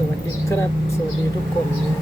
สวัสดีครับสวัสดีทุกคนนะ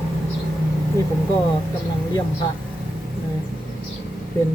นี่ผมก็กำลังเลี่ยมพระนะเป็น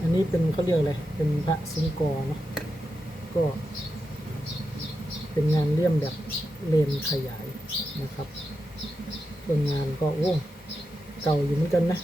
อันนี้เป็นเขาเรียกอะไรเป็นพระสิงกอเนาะก็ เป็นงานเลี่ยมแบบเลนขยายนะครับเป็นงานก็โอ้เก่าอยู่เหมือนกันนะ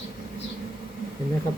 เห็นไหมครับ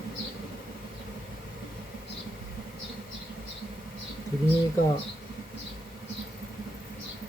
ทีนี้ก็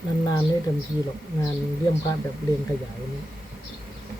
นานๆไม่เต็มทีหรอกงานเลี่ยมพระแบบเลนขยายนี้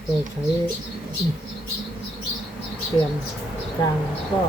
ก็ใช้เตรียมกลางก็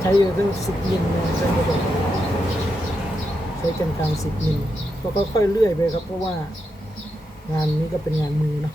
ใช้อยู่ตั้งสิบมิลนะท่านผู้ชมใช้กันกลางสิบมิลก็ค่อยๆเลื่อยไปครับ เพราะว่างานนี้ก็เป็นงานมือเนาะ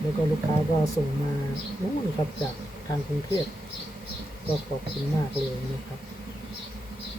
แล้วก็ลูกค้าก็ส่งมานู่นครับจากทางกรุงเทพก็ขอบคุณมากเลยนะครับ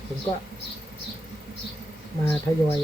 ผมก็มาทยอย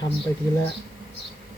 ทำไปทีละ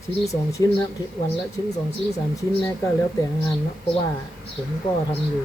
ชิ้นสองชิ้นนะทีวันละชิ้นสองชิ้นสามชิ้นนะก็แล้วแต่งานนะเพราะว่าผมก็ทำอยู่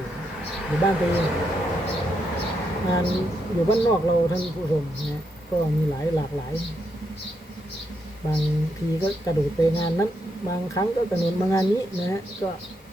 อยู่บ้านตัวเองงานอยู่บ้านนอกเราท่านผู้ชมนะก็มีหลายหลากหลาย บางทีก็กระโดดไปงานนั้น บางครั้งก็กระโดดมางานนี้นะฮะก็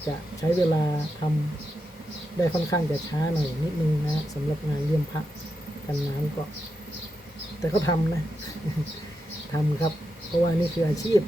จะใช้เวลาทำได้ค่อนข้างจะช้าหน่อยนิดนึงนะฮะสำหรับงานเลี่ยมพระกันน้ำก็ แต่ก็ทำนะ ทำครับ เพราะว่านี่คืออาชีพ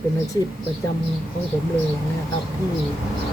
เป็นอาชีพประจำของผมเลยนะครับ ที่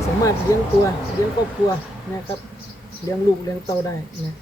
สามารถเลี้ยงตัวเลี้ยงครอบครัวนะครับเลี้ยงลูกเลี้ยงเต้าได้นะ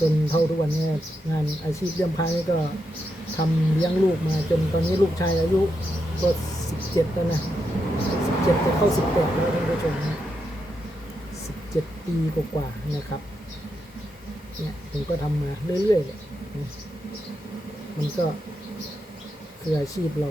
จนเท่าทุกวันนี้งานอาชีพเลี้ยงพานี่ก็ทำเลี้ยงลูกมา จนตอนนี้ลูกชายอายุก็สิบเจ็ดแล้วนะสิบเจ็ดจะเข้าสิบแปดแล้วท่านผู้ชมสิบเจ็ดปีกว่าๆนะครับ เนี่ยผมก็ทำมาเรื่อยๆเลย มันก็คืออาชีพเรา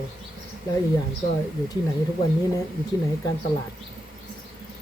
แล้วอีกอย่างก็อยู่ที่ไหนทุกวันนี้นะอยู่ที่ไหนการตลาด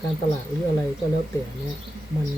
การตลาดหรืออะไรก็แล้วแต่เนี่ยมัน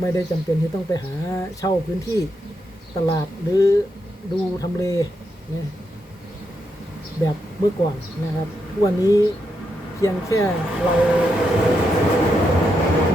ไม่ได้จำเป็นที่ต้องไปหาเช่าพื้นที่ตลาดหรือดูทำเลเนี่ยแบบเมื่อก่อนนะครับทุกวันนี้เพียงแค่เรา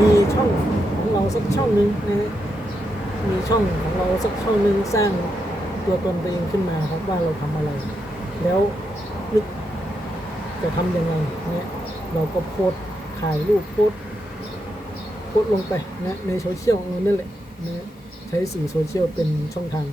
มีช่องของเราสักช่องหนึ่งนะฮะ มีช่องของเราสักช่องหนึ่งสร้างตัวตนตัวเองขึ้นมาครับว่าเราทำอะไร แล้วนึกจะทำยังไงเนี่ยเราก็โพสถ่ายรูปโพสโพสลงไปนะในโซเชียลเออนั่นแหละนะใช้สื่อโซเชียลเป็นช่องทาง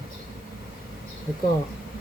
แล้วก็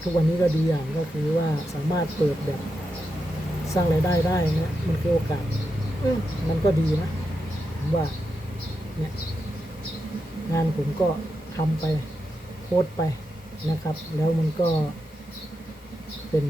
ทุกวันนี้ก็ดีอย่างก็คือว่าสามารถเปิดแบบสร้างรายได้ได้นะมันคือโอกาสมมันก็ดีนะผมว่าเนี่ย งานผมก็ทำไปโพสไปนะครับ แล้วมันก็เป็น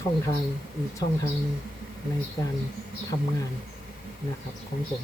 ช่องทางอีกช่องทางในการทำงานนะครับของผม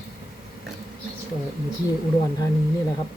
ก็อยู่ที่อุดรธานีนี่แหละครับ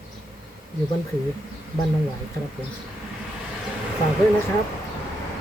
อยู่บ้านผือบ้านนองหวายครับผมฝากด้วยนะครับ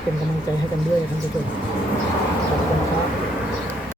เป็นกำลังใจให้กันด้วยท่านผู้ชมขอบคุณครับ